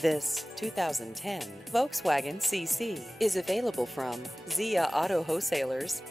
This 2010 Volkswagen CC is available from Zia Auto Wholesalers.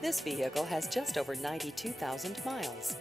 This vehicle has just over 92,000 miles.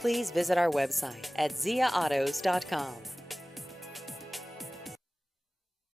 Please visit our website at ziaautos.com.